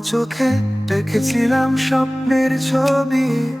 চোখে দেখেছিলাম স্বপ্নের ছবি।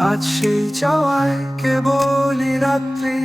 আজ সেই চাওয়ায় কেবলই রাত্রি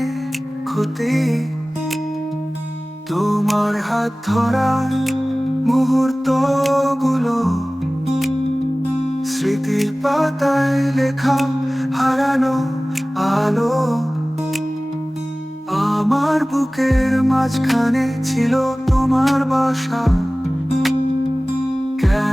ক্ষতি। তোমার হাত ধরা মুহূর্তগুলো স্মৃতির পাতায় লেখা হারানো আলো। আমার বুকের মাঝখানে ছিল তোমার বাসা।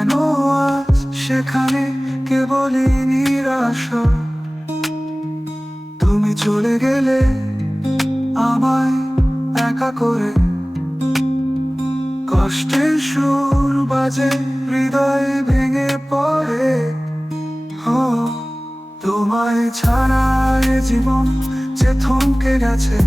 কেন আজ সেখানে কেবলই নিরাশা? তুমি চলে গেলে আমায় একা করে। কষ্টের সুর বাজে, হৃদয় ভেঙে পড়ে। ও, তোমায় ছাড়া এ জীবন যে থমকে গেছে।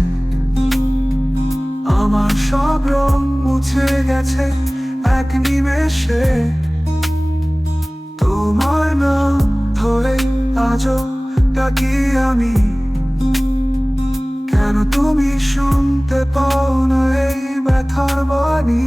আমার সব রং মুছে গেছে এক নিমেষে। আজও ডাকি আমি। কেন তুমি শুনতে পাও না এই ব্যথার বাণী?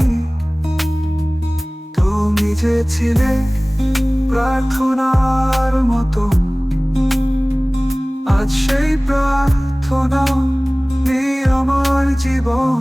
তুমি যে ছিলে প্রার্থনার মতো, আজ সেই প্রার্থনা আমার জীবন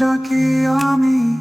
ডাকি আমি?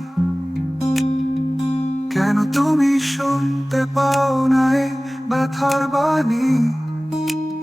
কেন তুমি শুনতে পাও না এ ব্যথার বাণী?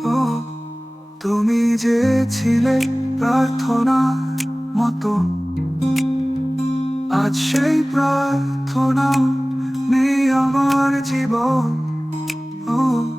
ও, তুমি যে ছিলে প্রার্থনা মতো। আজ সেই প্রার্থনা নেই আমার জীবন। ও,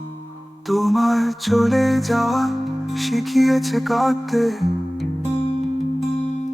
তোমার চলে যাওয়া শিখিয়েছে কাঁদতে।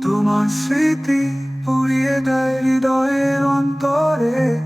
তোমার স্মৃতি পুড়িয়ে দেয় হৃদয়ের অন্তরে।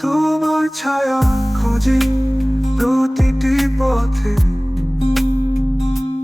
তোমার ছায়া খুঁজি প্রতিটি পথে।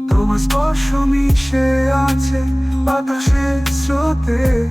তোমার স্পর্শ মিশে আছে বাতাসের স্রোতে।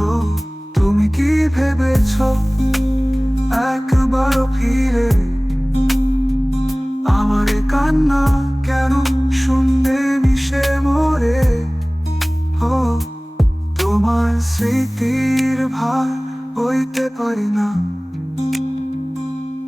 ও, তুমি কি ভেবেছ একবারও ফিরে? আমার কান্না তোমার স্মৃতির ভার বইতে পারি না।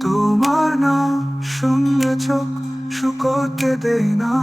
তোমার না শুনলে চোখ শুকোতে দেই না।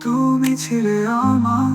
তুমি ছিলে আমার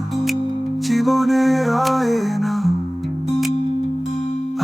জীবনের আয়না।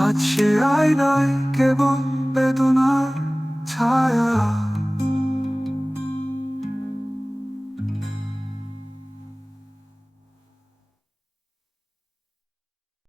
আজ সে আয়নায় কেবল বেদনার ছায়া।